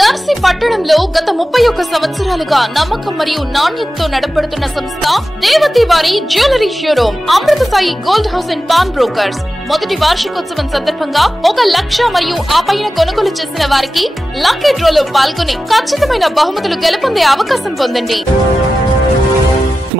దర్శి పట్టణంలో గత ముప్పై ఒక్క సంవత్సరాలుగా నమ్మకం మరియు నాణ్యతతో నడపడుతున్న సంస్థ దేవతి వారి jewellery showroom Amrutha Sai gold house and pawn brokers. మొదటి వార్షికోత్సవం సందర్భంగా ఒక లక్ష మరియు ఆ పైన కొనుగోలు చేసిన వారికి లక్కీ డ్రోలో పాల్గొని ఖచ్చితమైన బహుమతులు గెలుపొందే అవకాశం పొందండి.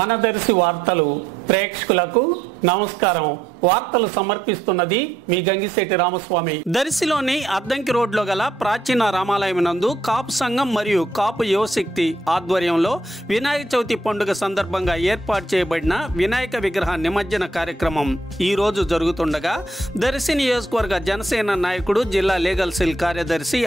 మన దర్శి వార్తలు ప్రేక్షకులకు నమస్కారం. వార్తలు సమర్పిస్తున్నది మీ గంగిశెట్టి రామస్వామి. దర్శిలోని అద్దంకి రోడ్లో గల ప్రాచీన రామాలయం నందు కాపు సంఘం మరియు కాపు యువశక్తి ఆధ్వర్యంలో వినాయక చవితి పండుగ సందర్భంగా ఏర్పాటు చేయబడిన వినాయక విగ్రహ నిమజ్జన కార్యక్రమం ఈ రోజు జరుగుతుండగా దర్శి నియోజకవర్గ జనసేన నాయకుడు జిల్లా లీగల్ సెల్ కార్యదర్శి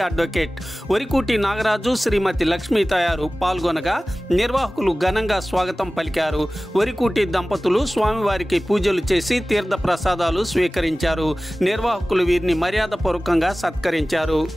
అడ్వకేట్ వరికూటి నాగరాజు శ్రీమతి లక్ష్మీ తయారు పాల్గొనగా నిర్వాహకులు ఘనంగా స్వాగతం పలికారు. వరికూటి దంపతులు స్వామివారికి పూజలు చేసి తీర్థ ప్రసాదాలు స్వీకరించారు. నిర్వాహకులు వీరిని మర్యాదపూర్వకంగా సత్కరించారు.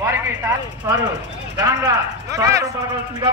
వారికి వారు ఘనంగా స్వాగతం పలకవలసిందిగా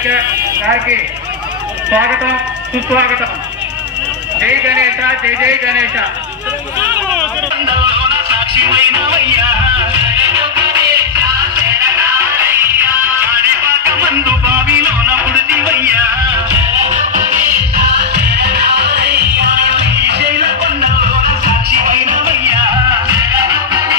వరికుట్ నాగరాజు గా- గారికి స్వాగతం సుస్వాగతం జై గణేశ జై జై గణేశ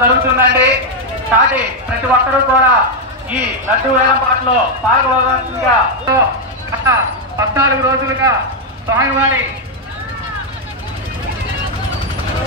జరుగుతుందండి. కాబట్టి ప్రతి ఒక్కరూ కూడా ఈ లడ్డు వేలం పాటలో పాల్గొనవలసిందిగా గత పద్నాలుగు రోజులుగా స్వామివారి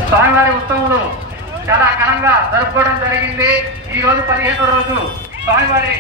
స్వామివారి ఉత్సవములు చాలా ఘనంగా జరుపుకోవడం జరిగింది. ఈ రోజు పదిహేను రోజు స్వామివారి